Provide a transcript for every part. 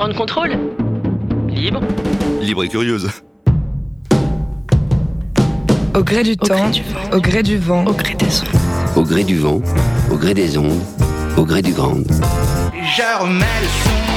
Grande contrôle Libre. Libre et curieuse. Au gré du temps, au gré du vent, Au gré des ondes. Au gré du vent, au gré des ondes, au gré du grand. Je remets le son.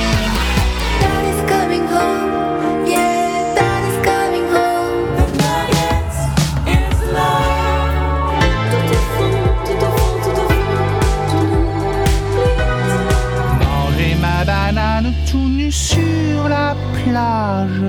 Sur la plage.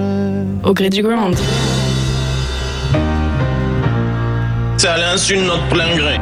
Au gré du ground. Ça l'insulte notre plein gré.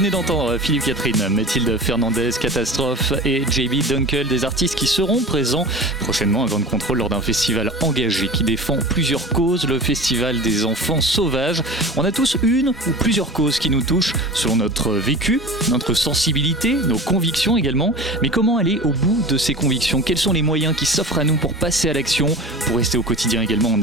Venez d'entendre Philippe Catherine, Mathilde Fernandez, Catastrophe et JB Dunkel, des artistes qui seront présents prochainement à Grande Contrôle lors d'un festival engagé qui défend plusieurs causes, le Festival des enfants sauvages. On a tous une ou plusieurs causes qui nous touchent selon notre vécu, notre sensibilité, nos convictions également. Mais comment aller au bout de ces convictions? Quels sont les moyens qui s'offrent à nous pour passer à l'action, pour rester au quotidien également en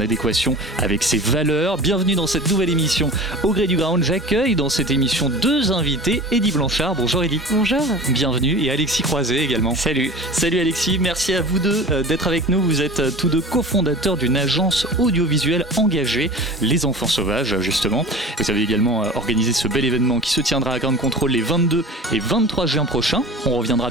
adéquation avec ses valeurs? Bienvenue dans cette nouvelle émission Au gré du ground. J'accueille dans cette émission deux invités. Eddie Blanchard, bonjour Eddie. Bonjour. Bienvenue et Alexis Croiset également. Salut. Salut Alexis, merci à vous deux euh, d'être avec nous. Vous êtes euh, tous deux cofondateurs d'une agence audiovisuelle engagée, Les Enfants Sauvages justement. Vous avez également euh, organisé ce bel événement qui se tiendra à Grande Contrôle les 22 et 23 juin prochains. On reviendra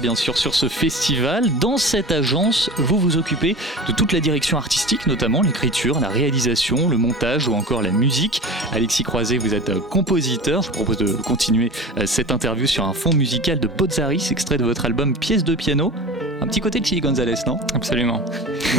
bien sûr sur ce festival. Dans cette agence, vous vous occupez de toute la direction artistique, notamment l'écriture, la réalisation, le montage ou encore la musique. Alexis Croiset, vous êtes euh, compositeur. Je vous propose de continuer euh, cette interview sur un fond musical de Bozzaris, extrait de votre album Pièce de piano. Un petit côté de Chili Gonzalez, non? Absolument.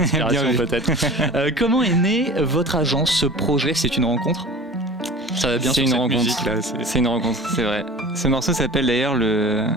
Inspiration peut-être. Euh, comment est né votre agence, ce projet? C'est une rencontre? Ça va bien C'est sur une cette rencontre. musique, là, c'est- une rencontre, c'est vrai. Ce morceau s'appelle d'ailleurs le...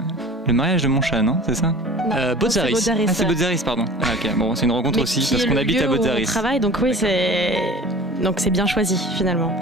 le mariage de mon chat, non? C'est ça? Euh, Bozzaris. Bozzaris. Ah, c'est Bozzaris, pardon. Ah, ok. Bon, c'est une rencontre Mais aussi parce qu'on habite à où on Bozzaris. travaille, donc oui, c'est donc c'est bien choisi finalement.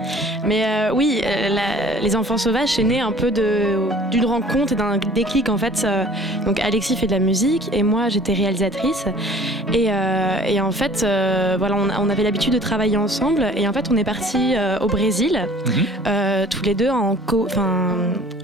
Mais euh, oui, euh, la- les enfants sauvages, c'est né un peu d'une rencontre et d'un déclic en fait. Euh, donc Alexis fait de la musique et moi j'étais réalisatrice et, et en fait voilà on, on avait l'habitude de travailler ensemble et en fait on est parti au Brésil Mhm. tous les deux en co-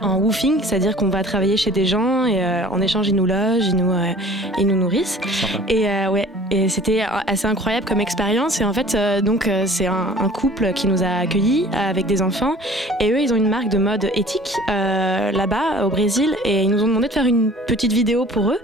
en woofing, c'est-à-dire qu'on va travailler chez des gens et euh, en échange ils nous logent, ils nous euh, ils nous nourrissent. Sympa. Et euh, ouais, et c'était assez incroyable comme expérience. Et en fait, euh, donc euh, c'est un, couple qui nous a accueillis euh, avec des enfants. Et eux, ils ont une marque de mode éthique là-bas au Brésil. Et ils nous ont demandé de faire une petite vidéo pour eux.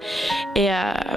Et,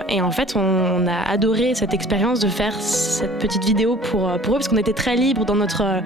et en fait, on, a adoré cette expérience de faire cette petite vidéo pour, pour eux parce qu'on était très libre dans notre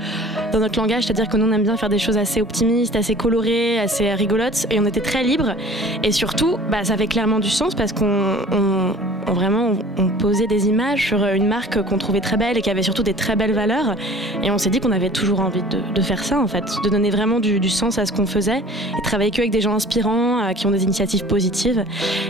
dans notre langage, c'est-à-dire que nous on aime bien faire des choses assez optimistes, assez colorées, assez rigolotes. Et on était très libre. Et surtout, bah, ça avait clairement du sens parce qu'on on- on- vraiment on, posait des images sur une marque qu'on trouvait très belle et qui avait surtout des très belles valeurs. Et on s'est dit qu'on avait toujours envie de, faire ça en fait, de donner vraiment du, sens à ce qu'on faisait et travailler que avec des gens inspirants euh, qui ont des initiatives positives.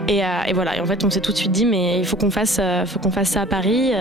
Et, euh, et voilà. Et en fait, on s'est tout de suite dit mais il faut qu'on fasse, euh, faut qu'on fasse ça à Paris.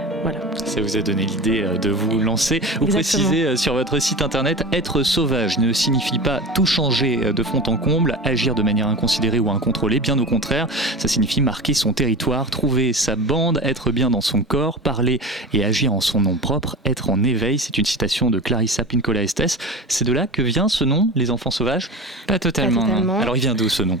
Voilà. Ça vous a donné l'idée euh, de vous lancer. Vous Exactement. précisez euh, sur votre site internet être sauvage ne signifie pas tout changer euh, de fond en comble, agir de manière inconsidérée ou incontrôlée. Bien au contraire, ça signifie marquer son territoire, trouver sa bande, être bien dans son corps, parler et agir en son nom propre, être en éveil. C'est une citation de Clarissa Pinkola Estes. C'est de là que vient ce nom, les enfants sauvages? Pas totalement. Pas non. totalement. Alors il vient d'où ce nom?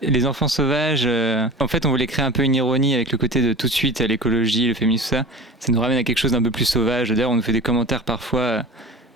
Les enfants sauvages, euh, en fait, on voulait créer un peu une ironie avec le côté de tout de suite à l'écologie, le féminisme, tout ça. Ça nous ramène à quelque chose d'un peu plus sauvage. D'ailleurs, on nous fait des commentaires parfois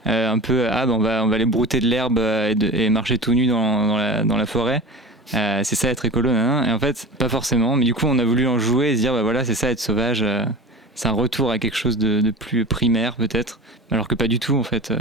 euh, un peu ah, ben, on, va, on va aller brouter de l'herbe euh, et, et marcher tout nu dans, dans la, dans la forêt. Euh, c'est ça être écolo, nanana. et en fait, pas forcément. Mais du coup, on a voulu en jouer et se dire bah voilà, c'est ça être sauvage. C'est un retour à quelque chose de, de plus primaire, peut-être. Alors que pas du tout, en fait. Euh,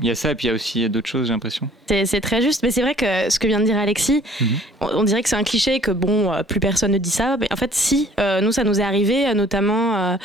Il y a ça, et puis il y a aussi d'autres choses, j'ai l'impression. C'est très juste, mais c'est vrai que ce que vient de dire Alexis, Mhm. on, on dirait que c'est un cliché, que bon, euh, plus personne ne dit ça. Mais en fait, si, euh, nous, ça nous est arrivé, notamment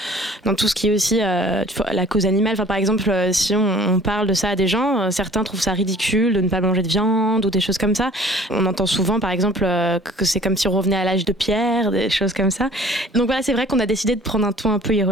dans tout ce qui est aussi la cause animale. Enfin, par exemple, si on, on parle de ça à des gens, certains trouvent ça ridicule de ne pas manger de viande ou des choses comme ça. On entend souvent, par exemple, que c'est comme si on revenait à l'âge de pierre, des choses comme ça. Donc voilà, c'est vrai qu'on a décidé de prendre un ton un peu ironique.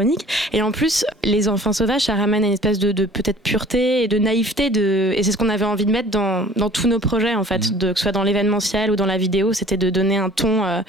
Et en plus, les enfants sauvages, ça ramène à une espèce de, de peut-être pureté et de naïveté. De... Et c'est ce qu'on avait envie de mettre dans, dans tous nos projets, en fait, de, que ce soit dans l'événementiel ou dans la vidéo, c'était de donner un ton. euh,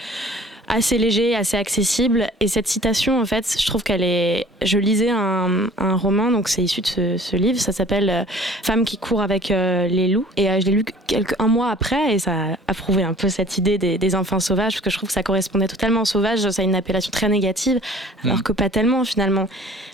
assez léger, assez accessible. Et cette citation, en fait, je trouve qu'elle est. Je lisais un, un roman, donc c'est issu de ce, ce livre, ça s'appelle euh, Femme qui court avec euh, les loups. Et euh, je l'ai lu quelques, un mois après, et ça a approuvé un peu cette idée des, des enfants sauvages, parce que je trouve que ça correspondait totalement au sauvage. Ça a une appellation très négative, alors Mm. que pas tellement finalement.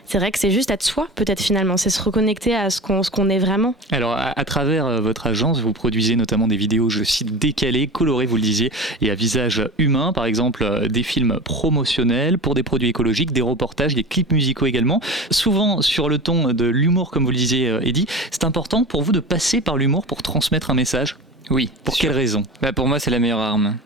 C'est vrai que c'est juste être soi, peut-être finalement. C'est se reconnecter à ce qu'on qu'on est vraiment. Alors, à, à travers euh, votre agence, vous produisez notamment des vidéos, je cite, décalées, colorées, vous le disiez, et à visage humain, par exemple euh, des films promotionnels pour des produits écologiques, des reportages, des clips musicaux également, souvent sur le ton de l'humour, comme vous le disiez, euh, Eddy. C'est important pour vous de passer par l'humour pour transmettre un message Oui. Pour sûr. quelle raison? Bah, pour moi, c'est la meilleure arme.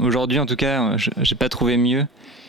Aujourd'hui, en tout cas, euh, je- j'ai pas trouvé mieux.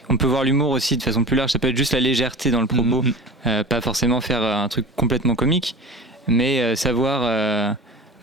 On peut voir l'humour aussi de façon plus large. Ça peut être juste la légèreté dans le propos, Mhm. Euh, pas forcément faire un truc complètement comique, mais euh, savoir euh,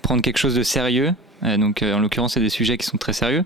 prendre quelque chose de sérieux. Donc, en l'occurrence, c'est des sujets qui sont très sérieux,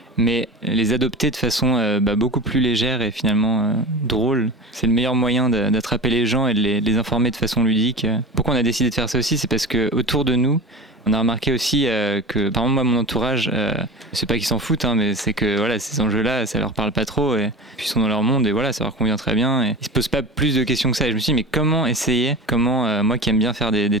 mais les adopter de façon euh, bah, beaucoup plus légère et finalement euh, drôle. C'est le meilleur moyen d'attraper les gens et de les, de les informer de façon ludique. Pourquoi on a décidé de faire ça aussi C'est parce que autour de nous, on a remarqué aussi euh, que, par exemple, moi, mon entourage, euh, c'est pas qu'ils s'en foutent, hein, mais c'est que voilà, ces enjeux-là, ça leur parle pas trop, et puis ils sont dans leur monde, et voilà, ça leur convient très bien. Et ils se posent pas plus de questions que ça. Et je me suis dit, mais comment essayer, comment, euh, moi qui aime bien faire des, des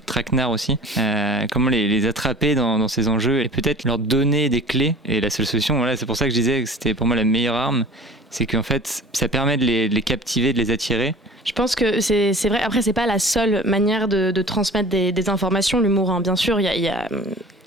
traquenards aussi, euh, comment les, attraper dans, ces enjeux et peut-être leur donner des clés. Et la seule solution, voilà, c'est pour ça que je disais que c'était pour moi la meilleure arme, c'est qu'en fait, ça permet de les captiver, de les attirer. Je pense que c'est vrai. Après, c'est pas la seule manière de, transmettre des, informations, l'humour. hein. Bien sûr, il y a,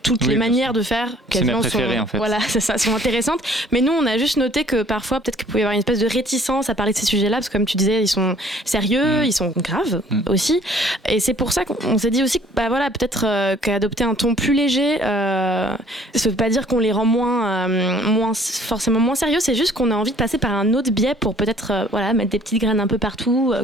toutes Oui, les manières de faire. Quasiment sont, en fait. Voilà, ça, sont intéressantes. Mais nous, on a juste noté que parfois, peut-être qu'il pouvait y avoir une espèce de réticence à parler de ces sujets-là, parce que comme tu disais, ils sont sérieux, Mm. ils sont graves Mm. aussi. Et c'est pour ça qu'on on s'est dit aussi que, bah voilà, peut-être euh, qu'adopter un ton plus léger, euh, ça veut pas dire qu'on les rend moins, euh, moins forcément moins sérieux. C'est juste qu'on a envie de passer par un autre biais pour peut-être, euh, voilà, mettre des petites graines un peu partout. euh,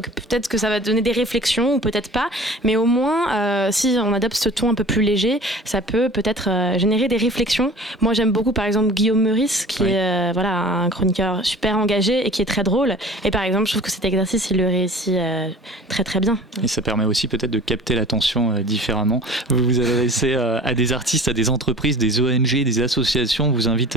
peut-être que ça va donner des réflexions ou peut-être pas. Mais au moins, euh, si on adopte ce ton un peu plus léger, ça peut peut-être euh, générer des réflexions. Moi, j'aime beaucoup, par exemple, Guillaume Meurice, qui Oui. est euh, voilà, un chroniqueur super engagé et qui est très drôle. Et par exemple, je trouve que cet exercice, il le réussit euh, très très bien. Et ça permet aussi peut-être de capter l'attention différemment. Vous vous adressez à des artistes, à des entreprises, des ONG, des associations. On vous invite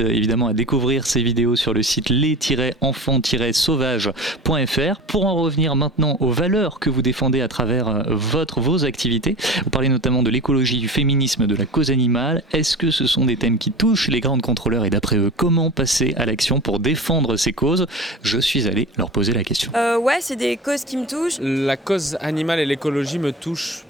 évidemment à découvrir ces vidéos sur le site les-enfants-sauvages.fr. Pour en revenir maintenant aux valeurs que vous défendez à travers votre, vos activités, vous parlez notamment de l'écologie, du féminisme, de la cause animale. Est-ce que ce sont des thèmes qui touchent les grandes contrôleurs et d'après eux, comment passer à l'action pour défendre ces causes? Je suis allé leur poser la question. Euh, ouais, c'est des causes qui me touchent. La cause animale et l'écologie me touchent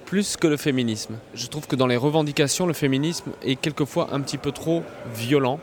plus que le féminisme. Je trouve que dans les revendications, le féminisme est quelquefois un petit peu trop violent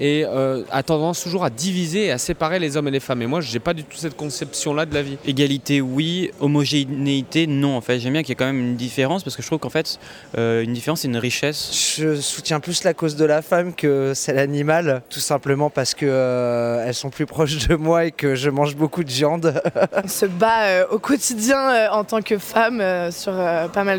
et euh, a tendance toujours à diviser et à séparer les hommes et les femmes. Et moi, je n'ai pas du tout cette conception-là de la vie. Égalité, oui. Homogénéité, non. En fait, j'aime bien qu'il y ait quand même une différence parce que je trouve qu'en fait, euh, une différence, c'est une richesse. Je soutiens plus la cause de la femme que celle animale, tout simplement parce que euh, elles sont plus proches de moi et que je mange beaucoup de viande. On se bat euh, au quotidien euh, en tant que femme euh, sur euh, pas mal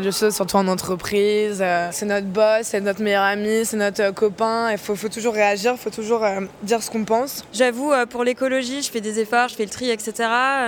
de choses, surtout en entreprise. Euh, c'est notre boss, c'est notre meilleur ami, c'est notre euh, copain. Il faut, faut toujours réagir, il faut toujours euh, dire ce qu'on pense. J'avoue, euh, pour l'écologie, je fais des efforts, je fais le tri, etc.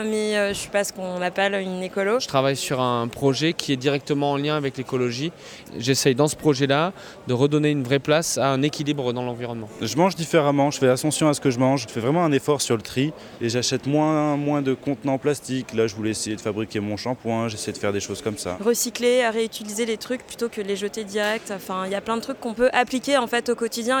Mais euh, je suis pas ce qu'on appelle une écolo. Je travaille sur un projet qui est directement en lien avec l'écologie. J'essaye dans ce projet-là de redonner une vraie place à un équilibre dans l'environnement. Je mange différemment, je fais attention à ce que je mange. Je fais vraiment un effort sur le tri et j'achète moins, moins de contenants en plastique. Là, je voulais essayer de fabriquer mon shampoing, j'essaie de faire des choses comme ça. Recycler, à réutiliser les trucs plutôt que de les jeter direct. Enfin, il y a plein de trucs qu'on peut appliquer en fait au quotidien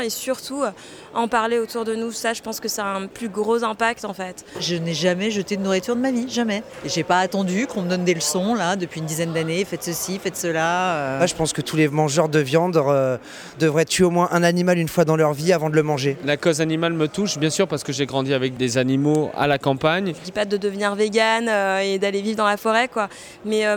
et surtout euh, en parler autour de nous. Ça, je pense que ça a un plus gros impact en fait. Je n'ai jamais jeté de nourriture de ma vie, jamais. Et j'ai pas attendu qu'on me donne des leçons là depuis une dizaine d'années. Faites ceci, faites cela. euh. Là, je pense que tous les mangeurs de viande euh, devraient tuer au moins un animal une fois dans leur vie avant de le manger. La cause animale me touche, bien sûr, parce que j'ai grandi avec des animaux à la campagne. Je dis pas de devenir végane euh, et d'aller vivre dans la forêt, quoi. Mais euh,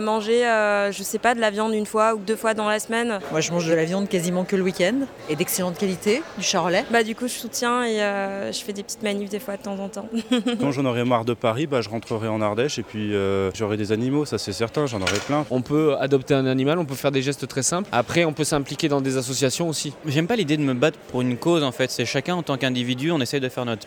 manger, euh, je sais pas, de la viande une fois ou deux fois dans la semaine. Moi, je mange de la viande quasiment que le week-end et d'excellente qualité, du charolais. Bah du coup, je soutiens et euh, je fais des petites manifs des fois de temps en temps. Quand j'en aurai marre de Paris, bah, je rentrerai en Ardèche et puis euh, j'aurai des animaux, ça c'est certain, j'en aurai plein. On peut adopter un animal, on peut faire des gestes très simples. Après, on peut s'impliquer dans des associations aussi. J'aime pas l'idée de me battre pour une cause en fait. C'est chacun en tant qu'individu, on essaye de faire notre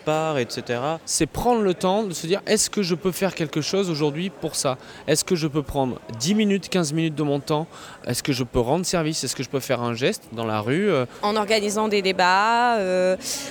part, etc. C'est prendre le temps de se dire est-ce que je peux faire quelque chose aujourd'hui pour ça? Est-ce que je peux prendre 10 minutes, 15 minutes de mon temps? Est-ce que je peux rendre service? Est-ce que je peux faire un geste dans la rue euh, En organisant des débats, euh,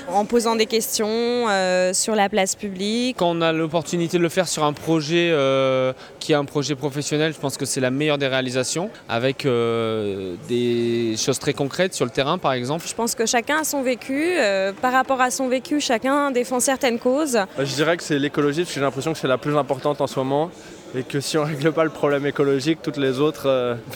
en posant des questions euh, sur la place publique. Quand on a l'opportunité de le faire sur un projet euh, qui est un projet professionnel, je pense que c'est la meilleure des réalisations, avec euh, des choses très concrètes sur le terrain par exemple. Je pense que chacun a son vécu. euh, par rapport à son vécu, chacun défend certaines causes. Je dirais que c'est l'écologie parce que j'ai l'impression que c'est la plus importante en ce moment et que si on règle pas le problème écologique, toutes les autres euh, ne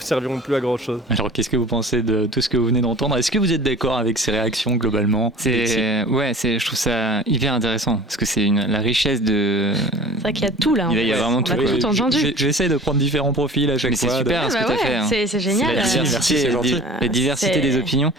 serviront plus à grand chose. Alors, qu'est-ce que vous pensez de tout ce que vous venez d'entendre? Est-ce que vous êtes d'accord avec ces réactions globalement? C'est ouais, c'est je trouve ça hyper intéressant parce que c'est une la richesse de. C'est vrai qu'il y a tout là. Il y a- il y a vraiment On tout, tout entendu. J'essaie de prendre différents profils à chaque Mais c'est fois. super de- ce Ah que bah tu as fait. hein. c'est- c'est génial. la Merci, diversité, merci, c'est gentil. la diversité C'est- des opinions.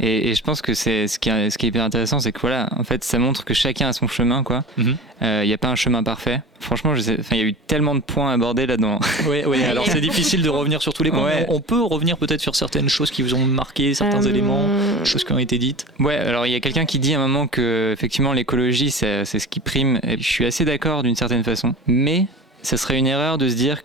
Et, et je pense que c'est ce qui est, ce qui est hyper intéressant, c'est que voilà, en fait, ça montre que chacun a son chemin, quoi. Il Mhm. n'y a pas un chemin parfait. Franchement, il y a eu tellement de points abordés là-dedans. Oui, oui, alors c'est difficile de revenir sur tous les points. Ouais. On peut revenir peut-être sur certaines choses qui vous ont marqué, certains Euh, éléments, choses qui ont été dites. Ouais, alors il y a quelqu'un qui dit à un moment que effectivement l'écologie c'est c'est ce qui prime. Et je suis assez d'accord d'une certaine façon, mais ça serait une erreur de se dire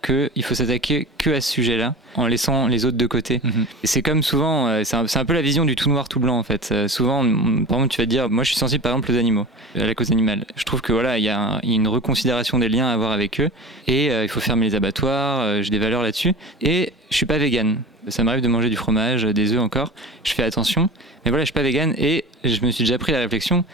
qu'il faut s'attaquer que à ce sujet-là en laissant les autres de côté. Et c'est comme souvent, euh, c'est un, peu la vision du tout noir tout blanc en fait. Euh, souvent, on- par exemple, tu vas te dire, moi je suis sensible par exemple aux animaux, à la cause animale. Je trouve que voilà, il y, a y une reconsidération des liens à avoir avec eux et euh, il faut fermer les abattoirs. euh, J'ai des valeurs là-dessus et je suis pas vegan. Ça m'arrive de manger du fromage, des œufs encore. Je fais attention. Mais voilà, je suis pas vegan et je me suis déjà pris la réflexion.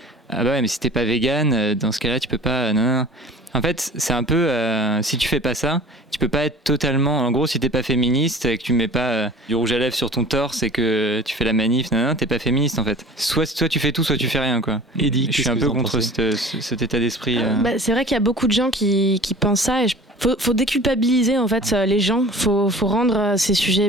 Ah bah ouais, mais si t'es pas vegan, dans ce cas-là, tu peux pas. non, non, non. En fait, c'est un peu. euh, si tu fais pas ça, tu peux pas être totalement. En gros, si t'es pas féministe et que tu mets pas euh, du rouge à lèvres sur ton torse et que tu fais la manif, non, non, t'es pas féministe en fait. Soit, soit tu fais tout, soit tu fais rien quoi. Eddie, je suis un que peu contre pensez cette- ce- cet état d'esprit. euh. Bah, c'est vrai qu'il y a beaucoup de gens qui, qui pensent ça et je- faut, faut déculpabiliser en fait euh, les gens. Faut, faut rendre euh, ces sujets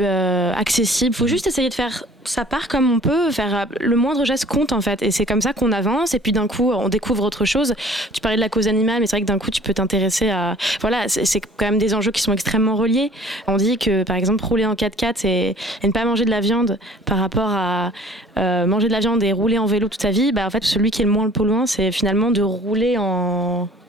euh, accessibles. Faut juste essayer de faire sa part comme on peut, faire euh, le moindre geste compte en fait. Et c'est comme ça qu'on avance. Et puis d'un coup, on découvre autre chose. Tu parlais de la cause animale, mais c'est vrai que d'un coup, tu peux t'intéresser à. Voilà, c'est quand même des enjeux qui sont extrêmement reliés. On dit que par exemple, rouler en 4x4 et, ne pas manger de la viande par rapport à euh, manger de la viande et rouler en vélo toute sa vie, bah en fait, celui qui est le moins polluant, c'est finalement de rouler en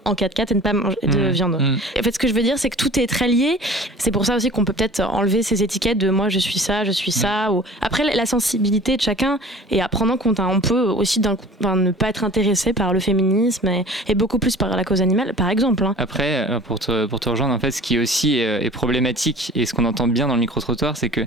en 4x4 et ne pas manger de Mmh, viande. mmh. En fait, ce que je veux dire, c'est que tout est très lié. C'est pour ça aussi qu'on peut peut-être enlever ces étiquettes de moi je suis ça, je suis ça. Ou... Après, la- sensibilité de chacun et à prendre en compte. hein. On peut aussi enfin, ne pas être intéressé par le féminisme et, et beaucoup plus par la cause animale, par exemple. hein. Après, euh, pour te, pour te rejoindre, en fait, ce qui aussi euh, est problématique et ce qu'on entend bien dans le micro-trottoir, c'est que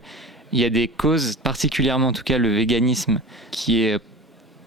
il y a des causes, particulièrement en tout cas le véganisme, qui est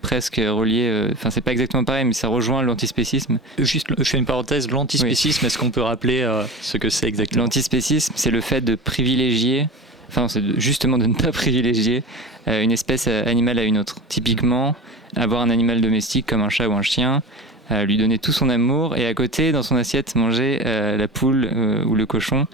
presque relié, euh, enfin c'est pas exactement pareil, mais ça rejoint l'antispécisme. Juste, je fais une parenthèse, l'antispécisme, est-ce qu'on peut rappeler euh, ce que c'est exactement? L'antispécisme, c'est le fait de privilégier, enfin c'est justement de ne pas privilégier euh, une espèce animale à une autre. Typiquement, avoir un animal domestique comme un chat ou un chien, euh, lui donner tout son amour et à côté, dans son assiette, manger la poule ou le cochon,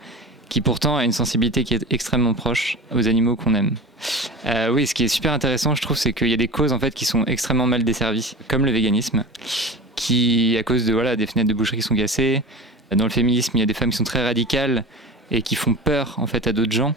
qui pourtant a une sensibilité qui est extrêmement proche aux animaux qu'on aime. Euh, oui, ce qui est super intéressant, je trouve, c'est qu'il y a des causes en fait qui sont extrêmement mal desservies, comme le véganisme, qui, à cause de voilà des fenêtres de boucherie qui sont cassées, dans le féminisme, il y a des femmes qui sont très radicales et qui font peur en fait à d'autres gens.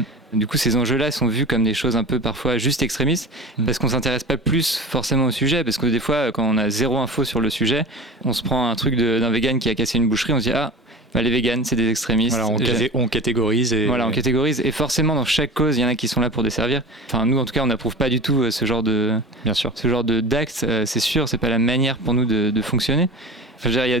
Du coup, ces enjeux-là sont vus comme des choses un peu parfois juste extrémistes, parce qu'on s'intéresse pas plus forcément au sujet, parce que des fois, quand on a zéro info sur le sujet, on se prend un truc d'un vegan qui a cassé une boucherie, on se dit ah. Bah, les véganes, c'est des extrémistes. Voilà, on, catégorise et voilà, on catégorise et forcément dans chaque cause, il y en a qui sont là pour desservir. Enfin, nous en tout cas, on n'approuve pas du tout euh, ce genre de, bien sûr, ce genre de d'acte. euh, c'est sûr, c'est pas la manière pour nous de, de fonctionner. Enfin, je veux dire, il y a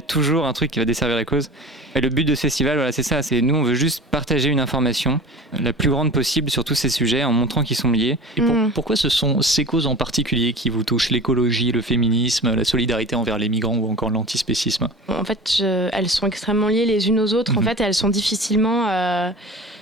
toujours un truc qui va desservir la cause. Et le but de ce festival, voilà, c'est ça. C'est nous, on veut juste partager une information la plus grande possible sur tous ces sujets en montrant qu'ils sont liés. Et pour- pourquoi ce sont ces causes en particulier qui vous touchent L'écologie, le féminisme, la solidarité envers les migrants ou encore l'antispécisme? En fait, je- elles sont extrêmement liées les unes aux autres. En fait, et elles sont difficilement. euh,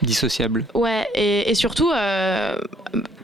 Dissociables. Ouais, et, et surtout, euh,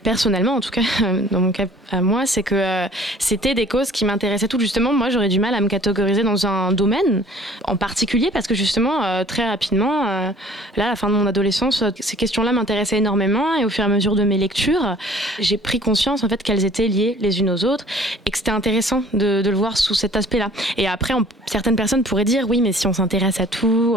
personnellement, en tout cas, dans mon cas à moi, c'est que euh, c'était des causes qui m'intéressaient toutes. Justement, moi, j'aurais du mal à me catégoriser dans un domaine en particulier parce que justement, euh, très rapidement, euh, là, à la fin de mon adolescence, ces questions-là m'intéressaient énormément et au fur et à mesure de mes lectures, j'ai pris conscience en fait qu'elles étaient liées les unes aux autres et que c'était intéressant de, le voir sous cet aspect-là. Et après, certaines personnes pourraient dire oui, mais si on s'intéresse à tout,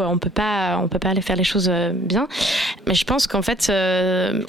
on peut pas, on peut pas aller faire les choses bien. Mais je pense qu'en fait,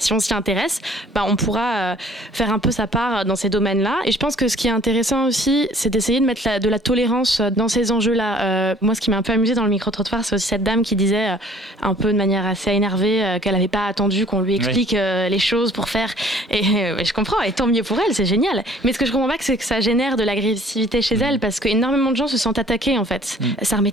si on s'y intéresse, bah, on pourra pourra euh, faire un peu sa part dans ces domaines-là. Et je pense que ce qui est intéressant aussi, c'est d'essayer de mettre la- de la tolérance dans ces enjeux-là. Euh, moi, ce qui m'a un peu amusé dans le micro-trottoir, c'est aussi cette dame qui disait, euh, un peu de manière assez énervée, euh, qu'elle n'avait pas attendu qu'on lui explique les choses pour faire. Et je comprends, et tant mieux pour elle, c'est génial. Mais ce que je comprends pas, c'est que ça génère de l'agressivité chez elle, parce qu'énormément de gens se sentent attaqués, en fait. Ça remet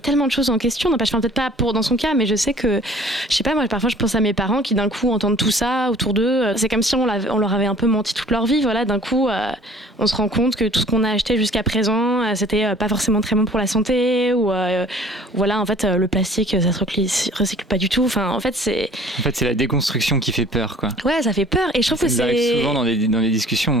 tellement de choses en question. N'empêche, enfin, peut-être pas pour dans son cas, mais je sais que, je sais pas, moi, parfois, je pense à mes parents qui d'un coup entendent tout ça autour d'eux. C'est comme si on, on leur avait un peu menti toute leur vie. Voilà, d'un coup, euh, on se rend compte que tout ce qu'on a acheté jusqu'à présent, euh, c'était euh, pas forcément très bon pour la santé, ou euh, voilà, en fait, euh, le plastique, ça se recycle, recycle pas du tout. Enfin, en fait, c'est, En fait, c'est la déconstruction qui fait peur, quoi. ouais, ça fait peur. Et je trouve Ça que nous arrive c'est souvent dans des, dans des discussions.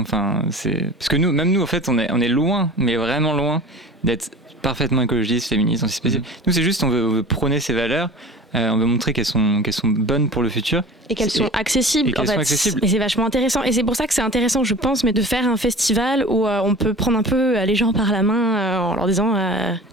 Enfin, c'est parce que nous, même nous, en fait, on est, on est loin, mais vraiment loin d'être parfaitement écologiste, féministe, antispéciste. Nous, c'est juste, on veut, on veut prôner ces valeurs. Euh, on veut montrer qu'elles sont, qu'elles sont bonnes pour le futur. et qu'elles sont accessibles. et en fait. sont accessibles. Et c'est vachement intéressant. Et c'est pour ça que c'est intéressant, je pense, mais de faire un festival où euh, on peut prendre un peu euh, les gens par la main en leur disant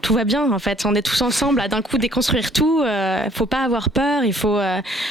tout va bien. En fait, on est tous ensemble à d'un coup déconstruire tout. Euh, faut pas avoir peur. Il faut,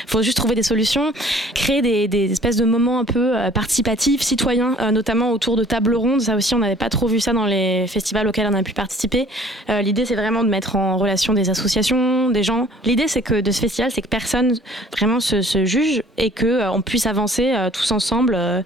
faut juste trouver des solutions, créer des, des espèces de moments un peu participatifs, citoyens, notamment autour de tables rondes. Ça aussi, on n'avait pas trop vu ça dans les festivals auxquels on a pu participer. L'idée, c'est vraiment de mettre en relation des associations, des gens. L'idée, c'est que de ce festival, c'est que personne vraiment se, se juge et que euh, on puisse avancer euh, tous ensemble, euh,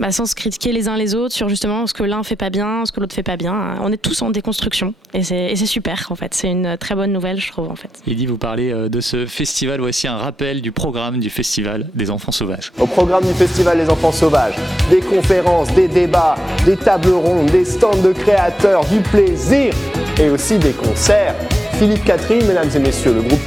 bah, sans se critiquer les uns les autres sur justement ce que l'un fait pas bien, ce que l'autre fait pas bien. On est tous en déconstruction et c'est et c'est super en fait. C'est une très bonne nouvelle, je trouve en fait. Eddy, vous parlez euh, de ce festival. Voici un rappel du programme du Festival des enfants sauvages. Au programme du Festival des enfants sauvages, des conférences, des débats, des tables rondes, des stands de créateurs, du plaisir et aussi des concerts. Philippe Catherine, mesdames et messieurs, le groupe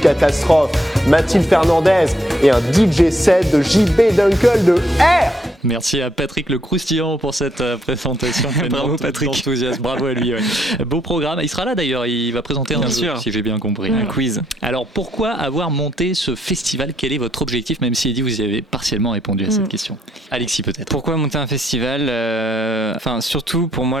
Catastrophe, Mathilde Fernandez et un DJ set de JB Dunkel de R. Merci à Patrick Le Croustillant pour cette euh, présentation. Bravo Patrick. Enthousiasme. Bravo à lui. ouais. Beau programme. Il sera là d'ailleurs. Il va présenter un Bien jeu, sûr. si j'ai bien compris. Un quiz. Alors pourquoi avoir monté ce festival? Quel est votre objectif? Même si Eddy vous y avez partiellement répondu à cette Mm. question. Alexis peut-être. Pourquoi monter un festival euh, Enfin, surtout pour moi,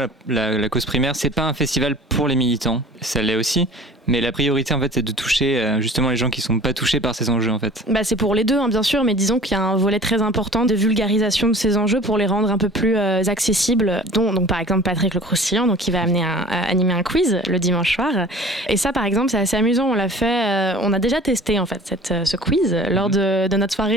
la, la- la cause primaire, c'est pas un festival pour les militants. Ça l'est aussi. Mais la priorité, en fait, c'est de toucher euh, justement les gens qui sont pas touchés par ces enjeux, en fait. Bah, c'est pour les deux, hein, bien sûr, mais disons qu'il y a un volet très important de vulgarisation de ces enjeux pour les rendre un peu plus euh, accessibles. Dont, donc, par exemple, Patrick Le Croustillant, donc, qui va amener un, à animer un quiz le dimanche soir. Et ça, par exemple, c'est assez amusant. On l'a fait, euh, on a déjà testé en fait cette, euh, ce quiz lors de, de notre soirée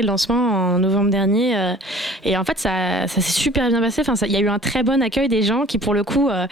de lancement en novembre dernier. euh, et en fait, ça, ça s'est super bien passé. Enfin, il y a eu un très bon accueil des gens qui, pour le coup, euh,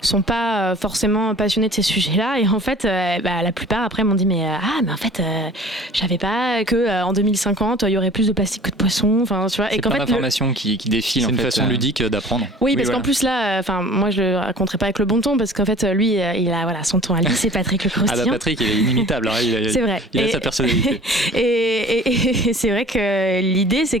sont pas euh, forcément passionnés de ces sujets-là. Et en fait, euh, bah, la plupart après m'ont dit mais euh, ah, mais en fait, euh, je savais pas que euh, en 2050 il y aurait plus de plastique que de poissons. Enfin, tu vois. C'est Et qu'en fait, le- d'informations qui, qui défilent, C'est en une fait. façon euh. ludique d'apprendre. Oui, parce voilà. qu'en plus là, euh, enfin moi je le raconterai pas avec le bon ton parce qu'en fait lui euh, il a voilà son ton à lui, c'est Patrick Le Ah bah. Patrick, il est inimitable. hein. Il a, C'est vrai. Il a Et- sa personnalité. et, et- et c'est vrai que l'idée, c'est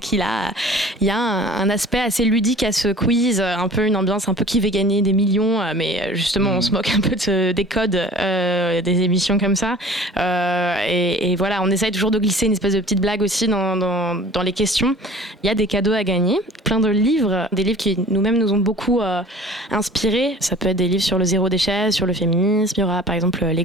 qu'il a, il y a un, un aspect assez ludique à ce quiz, un peu une ambiance un peu qui veut gagner des millions, mais justement, Mm. on se moque un peu de des codes euh, des émissions comme ça. Euh, et, voilà, on essaye toujours de glisser une espèce de petite blague aussi dans, les questions. Il y a des cadeaux à gagner, plein de livres, des livres qui nous-mêmes nous ont beaucoup euh, inspirés. Ça peut être des livres sur le zéro déchet, sur le féminisme. Il y aura par exemple Les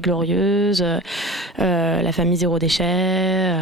Glorieuses, euh, La famille zéro déchet,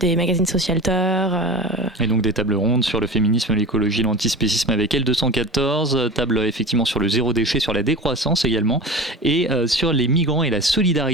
des magazines Socialteur. euh, Et donc des tables rondes sur le féminisme, l'écologie, l'antispécisme avec L214, euh, table effectivement sur le zéro déchet, sur la décroissance également, et sur les migrants et la solidarité.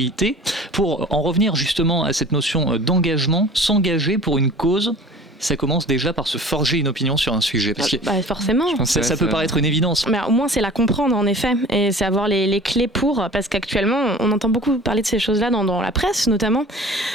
Pour en revenir justement à cette notion euh, d'engagement, s'engager pour une cause. Ça commence déjà par se forger une opinion sur un sujet. Parce que bah, forcément. ça, ça peut paraître une évidence. Mais au moins, c'est la comprendre, en effet. Et c'est avoir les, les clés pour. Parce qu'actuellement, on entend beaucoup parler de ces choses-là dans, dans la presse, notamment.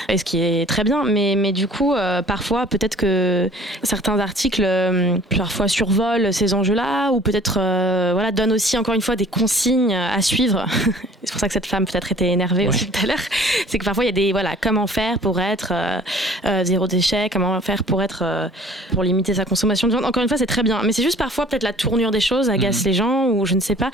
Et ce qui est très bien. Mais, mais du coup, euh, parfois, peut-être que certains articles, euh, parfois, survolent ces enjeux-là. Ou peut-être, euh, voilà, donnent aussi, encore une fois, des consignes à suivre. c'est pour ça que cette femme, peut-être, était énervée aussi tout à l'heure. C'est que parfois, il y a des. Voilà, comment faire pour être euh, euh, zéro déchet Comment faire pour être. euh, pour limiter sa consommation de viande. Encore une fois, c'est très bien. Mais c'est juste parfois, peut-être, la tournure des choses agace les gens ou je ne sais pas.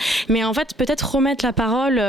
Mais en fait, peut-être remettre la parole.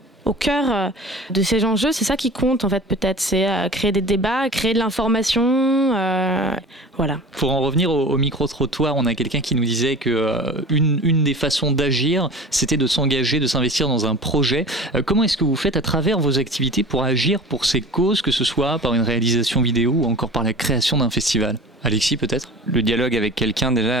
Au cœur euh, de ces enjeux, c'est ça qui compte en fait peut-être, c'est euh, créer des débats, créer de l'information, euh, voilà. Pour en revenir au, micro-trottoir, on a quelqu'un qui nous disait que une, des façons d'agir, c'était de s'engager, de s'investir dans un projet. Comment est-ce que vous faites à travers vos activités pour agir pour ces causes, que ce soit par une réalisation vidéo ou encore par la création d'un festival? Alexis, peut-être Le dialogue avec quelqu'un, déjà,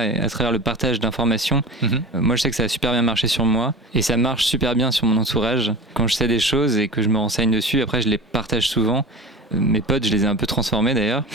à travers le partage d'informations. Mhm. Euh, Moi, je sais que ça a super bien marché sur moi et ça marche super bien sur mon entourage. Quand je sais des choses et que je me renseigne dessus, après, je les partage souvent. Euh, Mes potes, je les ai un peu transformés d'ailleurs.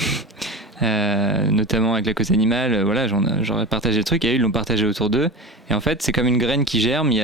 Euh, notamment avec la cause animale, euh, voilà, j'en j'aurais partagé des trucs et eux, ils l'ont partagé autour d'eux. Et en fait, c'est comme une graine qui germe, tu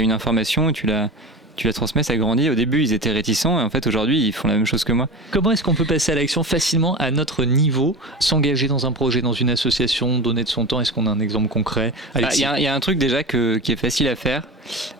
as une information et tu la, tu la transmets, ça grandit. Au début, ils étaient réticents et en fait, aujourd'hui, ils font la même chose que moi. Comment est-ce qu'on peut passer à l'action facilement à notre niveau, s'engager dans un projet, dans une association, donner de son temps? Est-ce qu'on a un exemple concret? Ah, Il Alexis y, a- il y a un truc déjà que- qui est facile à faire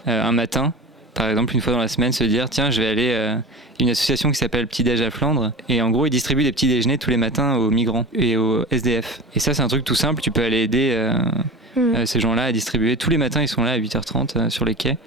euh, un matin. Par exemple, une fois dans la semaine, se dire tiens, je vais aller euh, à une association qui s'appelle Petit Déj à Flandre. Et en gros, ils distribuent des petits déjeuners tous les matins aux migrants et aux SDF. Et ça, c'est un truc tout simple. Tu peux aller aider euh, Mhm. euh, ces gens-là à distribuer. Tous les matins, ils sont là à 8h30 euh, sur les quais.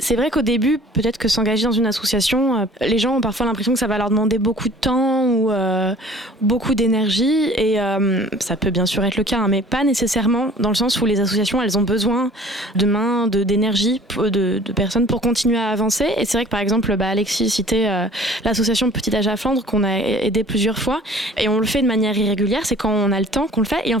C'est vrai qu'au début, peut-être que s'engager dans une association, euh, les gens ont parfois l'impression que ça va leur demander beaucoup de temps ou euh, beaucoup d'énergie. Et euh, ça peut bien sûr être le cas, hein, mais pas nécessairement dans le sens où les associations, elles ont besoin de mains, de- d'énergie, de, de personnes pour continuer à avancer. Et c'est vrai que par exemple, bah, Alexis citait l'association Petit Âge à Flandre qu'on a aidé plusieurs fois. Et on le fait de manière irrégulière, c'est quand on a le temps qu'on le fait. Et en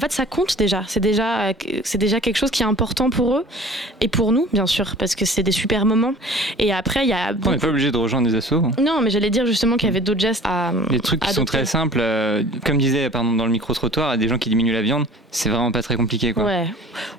fait, ça compte déjà. C'est déjà, c'est déjà quelque chose qui est important pour eux et pour nous, bien sûr, parce que c'est des super moments. Et après, il y a. On n'est pas obligé de rejoindre des assos. hein. Non, mais j'allais dire justement qu'il y avait d'autres gestes à. Des trucs qui sont très simples, euh, comme disait pardon, dans le micro-trottoir, à des gens qui diminuent la viande, c'est vraiment pas très compliqué. Quoi. Ouais.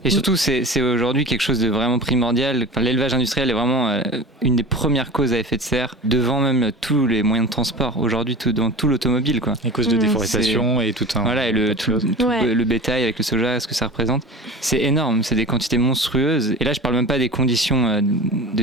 Et surtout, c'est aujourd'hui quelque chose de vraiment primordial. Enfin, L'élevage industriel est vraiment euh, une des premières causes à effet de serre, devant même tous les moyens de transport, aujourd'hui, tout, dans tout l'automobile. quoi. Les causes de Mm. déforestation et tout un. Voilà, et le, tout, tout Ouais. le- le bétail avec le soja, ce que ça représente, c'est énorme, c'est des quantités monstrueuses. Et là, je parle même pas des conditions euh,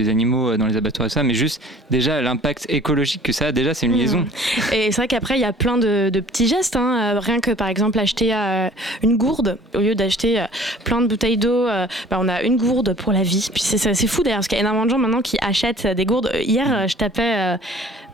des animaux euh, dans les abattoirs et ça, mais juste déjà l'impact écologique que ça a, déjà, c'est une Mhm. liaison. Et c'est vrai qu'après, il y a plein de, de petits gestes. hein. Euh, Rien que par exemple acheter euh, une gourde, au lieu d'acheter plein de bouteilles d'eau, bah, on a une gourde pour la vie. Puis c'est fou d'ailleurs, parce qu'il y a énormément de gens maintenant qui achètent des gourdes. Hier, je tapais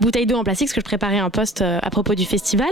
bouteille d'eau en plastique, parce que je préparais un post euh, à propos du festival.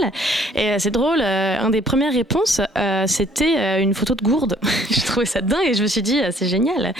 Et c'est drôle, un des premières réponses, c'était une photo de gourde. J'ai trouvé ça dingue et je me suis dit, c'est génial.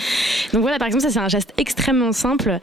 Donc voilà, par exemple, ça c'est un geste extrêmement simple.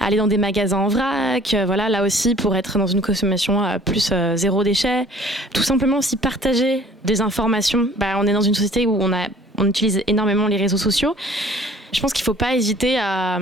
Aller dans des magasins en vrac, euh, voilà, là aussi pour être dans une consommation euh, plus euh, zéro déchet. Tout simplement aussi partager des informations. Bah, on est dans une société où on, a, on utilise énormément les réseaux sociaux. Je pense qu'il ne faut pas hésiter à,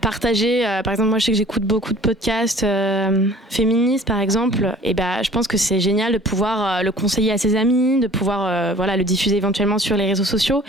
partager. euh, par exemple, moi, je sais que j'écoute beaucoup de podcasts euh, féministes, par exemple. Et ben, je pense que c'est génial de pouvoir euh, le conseiller à ses amis, de pouvoir voilà, le diffuser éventuellement sur les réseaux sociaux.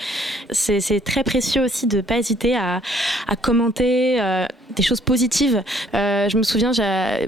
C'est très précieux aussi de ne pas hésiter à, commenter des choses positives. Euh, je me souviens,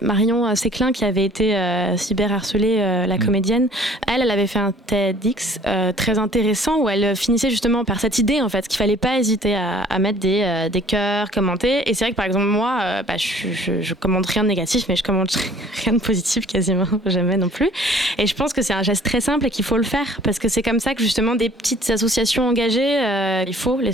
Marion Séclin qui avait été euh, cyberharcelée, euh, la comédienne. Elle, elle avait fait un TEDx euh, très intéressant où elle finissait justement par cette idée en fait qu'il fallait pas hésiter à, à mettre des, des cœurs, commenter. Et c'est vrai que par exemple moi, bah, je, je, je commente rien de négatif, mais je commente rien de positif quasiment jamais non plus. Et je pense que c'est un geste très simple et qu'il faut le faire parce que c'est comme ça que justement des petites associations engagées, il faut les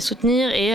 soutenir et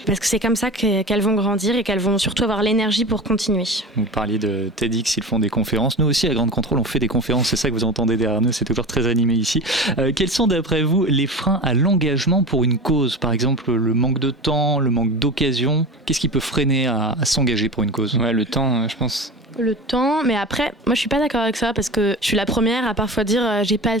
parce que c'est comme ça que- qu'elles vont grandir et qu'elles vont surtout avoir l'énergie pour continuer. Vous parliez de TEDx, ils font des conférences. Nous aussi, à Grande Contrôle, on fait des conférences. C'est ça que vous entendez derrière nous. C'est toujours très animé ici. Euh, quels sont, d'après vous, les freins à l'engagement pour une cause? Par exemple, le manque de temps, le manque d'occasion. Qu'est-ce qui peut freiner à, à s'engager pour une cause? Ouais, le temps, euh, je pense. Le temps, mais après, moi je suis pas d'accord avec ça parce que je suis la première à parfois dire euh, j'ai pas le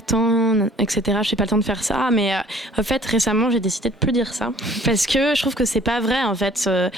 temps, etc. J'ai pas le temps de faire ça, mais euh, en fait récemment j'ai décidé de plus dire ça parce que je trouve que c'est pas vrai en fait. Euh,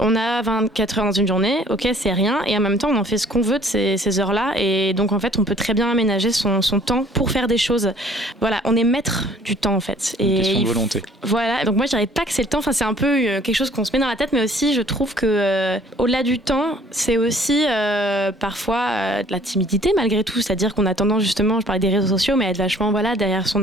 on a 24 heures dans une journée, ok c'est rien, et en même temps on en fait ce qu'on veut de ces, ces heures-là, et donc en fait on peut très bien aménager son, son temps pour faire des choses. Voilà, on est maître du temps en fait. Une Et question de il faut- volonté. voilà, donc moi je dirais pas que c'est le temps, enfin c'est un peu euh, quelque chose qu'on se met dans la tête, mais aussi je trouve que euh, au-delà du temps, c'est aussi euh, parfois euh, de la timidité malgré tout, c'est-à-dire qu'on a tendance justement, je parlais des réseaux sociaux, mais à être vachement voilà derrière son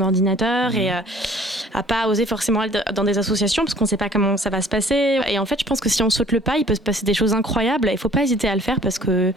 ordinateur et euh, à pas oser forcément aller dans des associations parce qu'on sait pas comment ça va se passer. Et en fait, je pense que si on saute le pas, il peut se passer des choses incroyables. Il faut pas hésiter à le faire parce que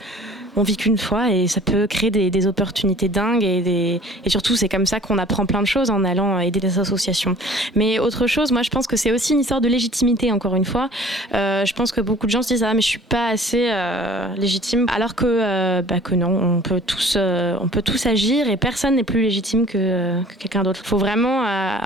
on vit qu'une fois et ça peut créer des, opportunités dingues et, surtout c'est comme ça qu'on apprend plein de choses en allant aider des associations. Mais autre chose, moi je pense que c'est aussi une histoire de légitimité encore une fois. Euh, je pense que beaucoup de gens se disent ah mais je suis pas assez euh, légitime alors que euh, bah, que non, on peut tous euh, on peut tous agir et personne n'est plus légitime que, euh, que quelqu'un d'autre. Il faut vraiment euh,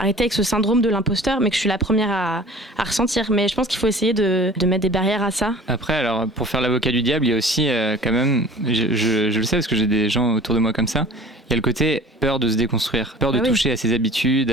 arrêter avec ce syndrome de l'imposteur, mais que je suis la première à, à ressentir. Mais je pense qu'il faut essayer de, de mettre des barrières à ça. Après, alors pour faire l'avocat du diable, il y a aussi euh, quand même, je, je- je le sais parce que j'ai des gens autour de moi comme ça, il y a le côté peur de se déconstruire, peur de Ah oui. toucher à ses habitudes,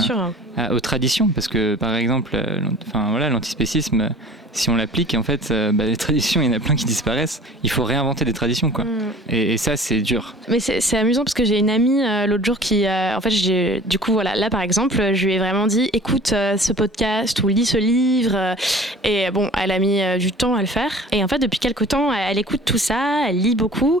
à, aux traditions. Parce que, par exemple, euh, enfin, voilà, l'antispécisme, si on l'applique, en fait, euh, bah, les traditions, il y en a plein qui disparaissent. Il faut réinventer des traditions, quoi. Mm. Et, et ça, c'est dur. Mais c'est amusant parce que j'ai une amie euh, l'autre jour qui, euh, en fait, j'ai, du coup, voilà, là par exemple, je lui ai vraiment dit, écoute ce podcast ou lis ce livre. et bon, elle a mis du temps à le faire. Et en fait, depuis quelques temps, elle, elle écoute tout ça, elle lit beaucoup.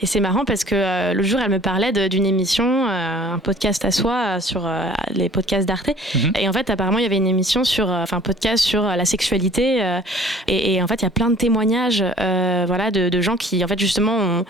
Et c'est marrant parce que l'autre jour, elle me parlait d'une émission, un podcast à soi sur les podcasts d'Arte. Et en fait, apparemment, il y avait une émission sur, enfin, un podcast sur la sexualité. Euh, et, en fait, il y a plein de témoignages, euh, voilà, de, de gens qui, en fait, justement, ont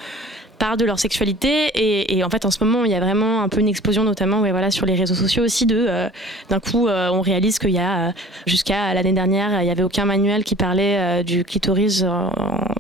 parlent de leur sexualité et, et en fait en ce moment il y a vraiment un peu une explosion notamment ouais, voilà, sur les réseaux sociaux aussi de euh, d'un coup euh, on réalise qu'il y a euh, jusqu'à l'année dernière il n'y avait aucun manuel qui parlait du clitoris en-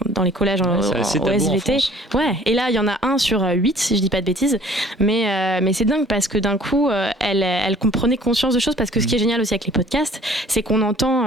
dans les collèges en, Ouais, en- au tabou en SVT ouais et là il y en a un sur huit si je dis pas de bêtises. Mais, mais c'est dingue parce que d'un coup elle, elle comprenait conscience de choses parce que ce qui est génial aussi avec les podcasts c'est qu'on entend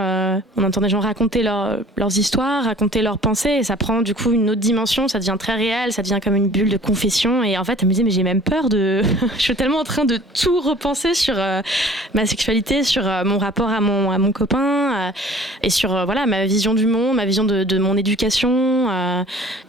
on entend des gens raconter leur- leurs histoires raconter leurs pensées et ça prend du coup une autre dimension ça devient très réel ça devient comme une bulle de confession et en fait elle me disait mais j'ai même peur de je suis tellement en train de tout repenser sur euh, ma sexualité sur euh, mon rapport à mon à mon copain euh, et sur voilà ma vision du monde ma vision de, de mon éducation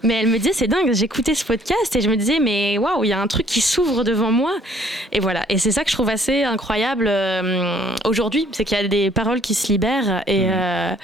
mais elle me disait c'est dingue j'écoutais ce podcast et je me disais mais waouh il y a un truc qui s'ouvre devant moi. Et voilà. Et c'est ça que je trouve assez incroyable aujourd'hui c'est qu'il y a des paroles qui se libèrent et euh,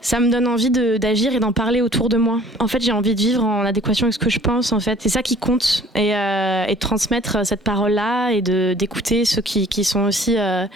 ça me donne envie de- d'agir et d'en parler autour de moi. En fait, j'ai envie de vivre en adéquation avec ce que je pense. En fait, c'est ça qui compte et, euh, et de transmettre cette parole-là et d'écouter ceux qui, qui sont aussi euh,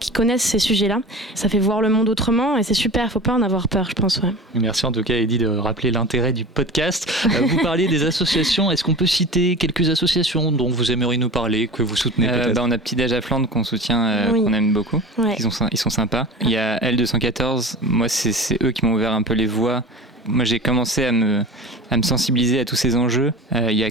qui connaissent ces sujets-là. Ça fait voir le monde autrement et c'est super. Faut pas en avoir peur, je pense. Ouais. Merci en tout cas, Eddie, de rappeler l'intérêt du podcast. Euh, vous parliez des associations. Est-ce qu'on peut citer quelques associations dont vous aimeriez nous parler, que vous soutenez Euh, peut-être bah, on a Petit Déj à Flandre qu'on soutient, euh, Oui. qu'on aime beaucoup. Ouais. Ils, sont, ils sont sympas. Il y a L214. Moi, c'est c'est eux qui m'ont ouvert un peu les voies. Moi, j'ai commencé à me, à me sensibiliser à tous ces enjeux euh, il y a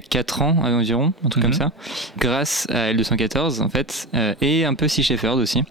4 ans environ, un truc Mhm. comme ça, grâce à L214 en fait, euh, et un peu Sea Shepherd aussi,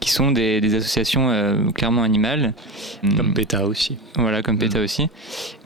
qui sont des, des associations euh, clairement animales. Comme PETA aussi. Voilà, comme PETA aussi.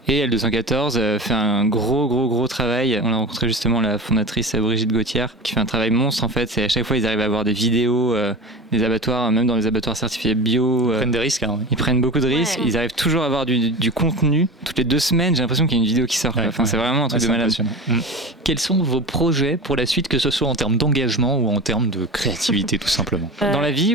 Et L214 euh, fait un gros, gros, gros travail. On a rencontré justement la fondatrice euh, Brigitte Gauthier, qui fait un travail monstre en fait. C'est à chaque fois, ils arrivent à avoir des vidéos euh, des abattoirs, même dans les abattoirs certifiés bio. Ils prennent des risques. hein, oui. Ils prennent beaucoup de risques. Ouais. Ils arrivent toujours à avoir du, du contenu. Toutes les deux semaines, j'ai l'impression qu'il y a une vidéo qui sort. enfin, ouais. c'est vraiment un truc Ouais, de malade. Mm. Quels sont vos projets pour la suite, que ce soit en termes d'engagement ou en termes de créativité, tout simplement? Euh, Dans la vie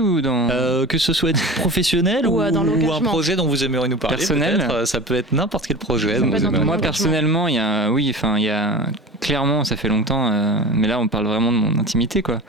ou dans Euh, Que ce soit professionnel Ou, ou, euh, dans ou un projet dont vous aimeriez nous parler. Personnel peut-être. Euh, Ça peut être n'importe quel projet. Moi personnellement, il y a, oui, enfin, il y a clairement, ça fait longtemps, euh, mais là, on parle vraiment de mon intimité, quoi.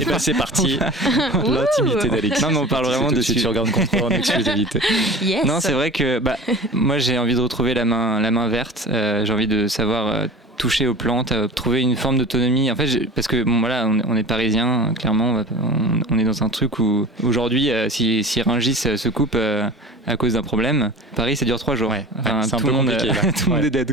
Et ben c'est parti. L'intimité d'Alexis. Non, mais on parle vraiment de suite sur Grande Contrôle en exclusivité. Yes. Non, c'est vrai que bah, moi j'ai envie de retrouver la main, la main verte. Euh, j'ai envie de savoir euh, toucher aux plantes, trouver une forme d'autonomie. En fait, parce que bon, voilà, on, on est parisien, clairement, on, va- on- on est dans un truc où aujourd'hui, euh, si, si Rungis se coupe euh, à cause d'un problème, Paris, ça dure trois jours. Enfin, c'est un tout peu le monde, compliqué, là. tout le monde Ouais. est dead,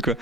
quoi.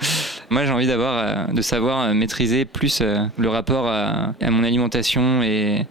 Moi, j'ai envie d'avoir, euh, de savoir euh, maîtriser plus euh, le rapport à, à mon alimentation et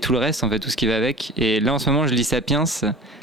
tout le reste, en fait, tout ce qui va avec. Et là, en ce moment, je lis Sapiens,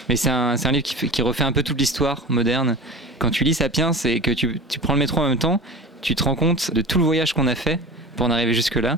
mais c'est un, livre qui, fait- qui refait un peu toute l'histoire moderne. Quand tu lis Sapiens et que tu, tu prends le métro en même temps, tu te rends compte de tout le voyage qu'on a fait pour en arriver jusque-là.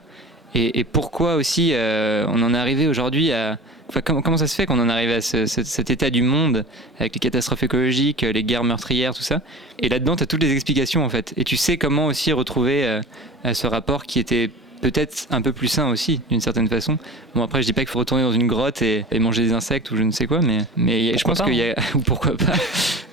Et, et pourquoi aussi euh, on en est arrivé aujourd'hui à. Enfin, comment, comment ça se fait qu'on en est arrivé à ce- ce- cet état du monde avec les catastrophes écologiques, les guerres meurtrières, tout ça? Et là-dedans, tu as toutes les explications en fait. Et tu sais comment aussi retrouver euh, ce rapport qui était peut-être un peu plus sain aussi, d'une certaine façon. Bon, après, je dis pas qu'il faut retourner dans une grotte et, et manger des insectes ou je ne sais quoi, mais, mais je pense qu'il y a. ou pourquoi pas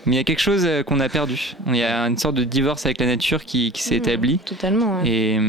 Mais il y a quelque chose euh, qu'on a perdu. Il y a une sorte de divorce avec la nature qui, qui s'est établi. Totalement. ouais. Et,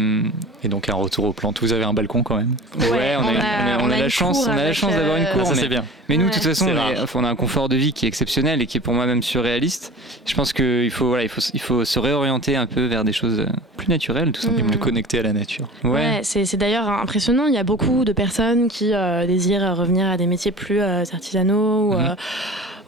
Et donc un retour aux plantes. Vous avez un balcon quand même. Ouais, on, a, on a- on a- on on a a la chance, on a la chance d'avoir une euh, cour. Ah, ça, mais, c'est bien. mais nous, de Ouais. toute façon, on, est- rare. enfin, on a un confort de vie qui est exceptionnel et qui est pour moi même surréaliste. Je pense qu'il faut, voilà, il faut, il faut se réorienter un peu vers des choses euh, plus naturelles, tout simplement. Plus connecté à la nature. Ouais, c'est c'est d'ailleurs impressionnant. Il y a beaucoup de personnes qui euh, désirent revenir à des métiers plus euh, artisanaux ou, Mhm. euh,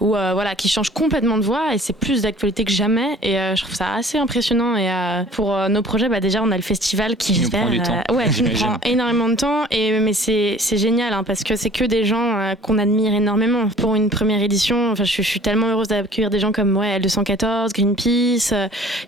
où euh, voilà, qui changent complètement de voix et c'est plus d'actualité que jamais. Et euh, je trouve ça assez impressionnant. Et euh, pour nos projets, bah, déjà, on a le festival qui, Qui nous prend temps, ouais, qui nous prend énormément de temps. Et mais c'est génial hein, parce que c'est que des gens qu'on admire énormément. Pour une première édition, enfin, je, je suis tellement heureuse d'accueillir des gens comme ouais, L214, Greenpeace.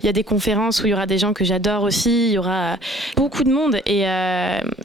Il y a des conférences où il y aura des gens que j'adore aussi. Il y aura beaucoup de monde et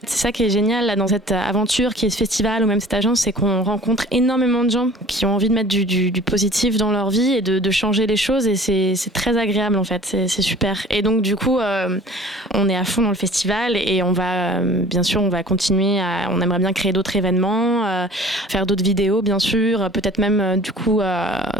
c'est ça qui est génial là, dans cette aventure qui est ce festival ou même cette agence, c'est qu'on rencontre énormément de gens qui ont envie de mettre du, du- du positif dans leur vie et de, de changer les choses et c'est très agréable en fait, c'est super. Et donc du coup, euh, on est à fond dans le festival et on va, euh, bien sûr, on va continuer à, on aimerait bien créer d'autres événements, euh, faire d'autres vidéos bien sûr, peut-être même du coup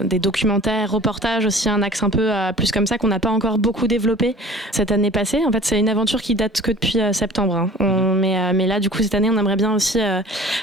des documentaires, reportages aussi, un axe un peu plus comme ça qu'on n'a pas encore beaucoup développé cette année passée. En fait, c'est une aventure qui date que depuis septembre. hein. On- mais, mais là, du coup, cette année, on aimerait bien aussi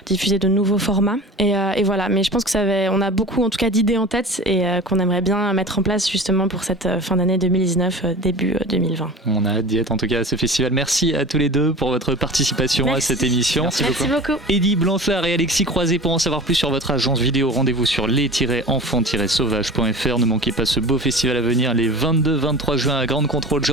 diffuser de nouveaux formats. Et, et voilà, mais je pense que ça va, on a beaucoup en tout cas d'idées en tête et euh, qu'on aimerait bien mettre en place justement pour cette euh, fin d'année 2019, euh, début euh, 2020. On a hâte d'y être en tout cas à ce festival. Merci à tous les deux pour votre participation Merci. à cette émission. Merci Merci beaucoup. beaucoup. Eddie Blanchard et Alexis Croisé pour en savoir plus sur votre agence vidéo. Rendez-vous sur les-enfants-sauvages.fr. Ne manquez pas ce beau festival à venir les 22-23 juin à Grande Contrôle. Je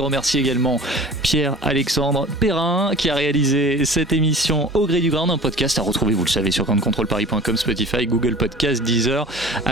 remercie également Pierre-Alexandre Perrin qui a réalisé cette émission au gré du Grand, un podcast à retrouver, vous le savez, sur grandecontrôleparis.com, Spotify, Google Podcast, Deezer,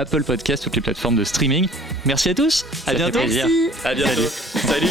Apple Podcast, toutes les plateformes de streaming. Merci à tous. À Ça fait bientôt. À bientôt. Salut.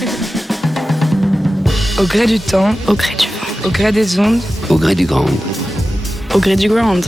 Au gré du temps, au gré du vent, au gré des ondes, Au gré du grand. Au gré du ground.